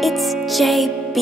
it's JB.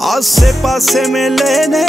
ਆਸੇ ਪਾਸੇ ਮਿਲੇ ਨੇ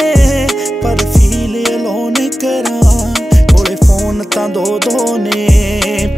ਪਰ ਫੀਲ ਅਲੋਨ ਕਰਾਂ ਕੋਲੇ ਫੋਨ ਤਾਂ ਦੋ ਦੋ ਨੇ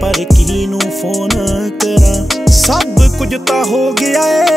ਪਰ ਕੀ ਨੂੰ ਫੋਨ ਕਰਾਂ ਸਭ ਕੁਝ ਤਾਂ ਹੋ ਗਿਆ ਏ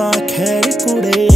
ਤਾਂ ਖੈਰ ਕੁੜੇ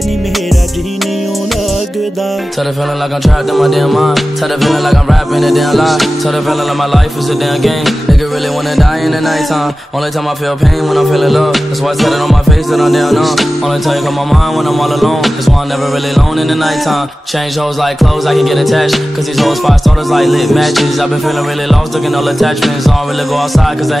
ਨੀ ਮੇਰਾ ਜੀ ਨਹੀਂ ਲੱਗਦਾ Tell the feeling like I'm trapped in my damn mind. Tell the feeling like I'm rapping a damn lie. Tell the feeling like my life is a damn game. Nigga really wanna die in the nighttime. Only time I feel pain when I'm feeling love. That's why I tell it on my face that I'm down numb. Only time you come my mind when I'm all alone. That's why I'm never really alone in the nighttime. Change hoes like clothes, I can get attached. Cause these hoes five starters like lit matches. I've been feeling really lost, looking all attachments. I don't really go outside cause I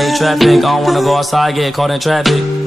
hate traffic. I don't wanna go outside, get caught in traffic.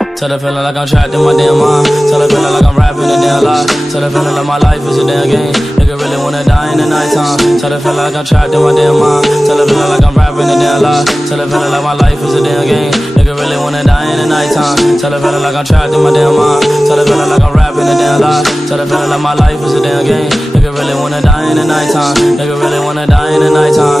Tell the feeling like I'm trapped in my damn mind. Tell the feeling like I'm rapping a damn lie. Tell the feeling like my life is a damn game. Nigga really wanna die in the nighttime. Tell the feeling like I'm trapped in my damn mind. Tell the feeling like I'm rapping a damn lie. Tell the feeling like my life is a damn game. Nigga really wanna die in the nighttime. Tell the feeling like I'm trapped in my damn mind. Tell the feeling like I'm rapping a damn lie. Tell the feeling like my life is a damn game. Really wanna die in the nighttime. Nigga really wanna die in the nighttime.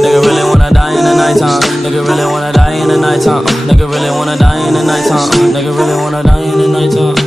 Nigga really wanna die in the nighttime. Nigga really wanna die in the nighttime. Nigga really wanna die in the nighttime. Nigga really wanna die in the nighttime.